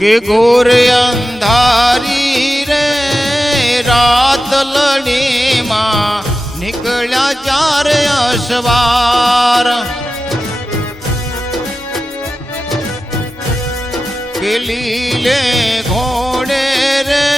કે ઘોર અંધારી રે, રાત લણીમાં નીકળ્યા ચાર અસવાર. કે લીલે ઘોડે રે,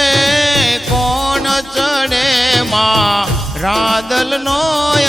કોણ ચડે માં રાદલ નો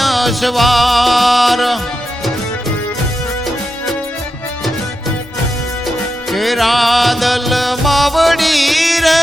અસવાર. રાદલ માવડી રે,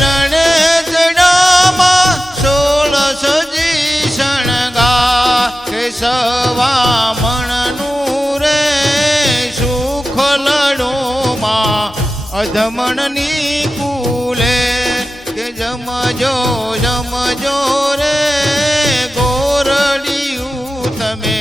રણે જડામાં સોળ સજી શણગા કે સવા મણનું રે, સુખ લડોમાં અધમણની કુલે કે જમજો જમજો રે, ગોરડિયું તમે,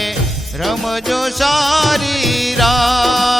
રમજો સારી રાત.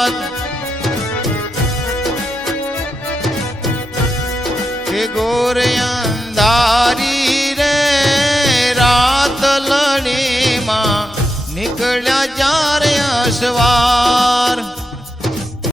કે ગોર અંધારી રે રાત લડીમાં નીકળ્યા ચાર અસવાર.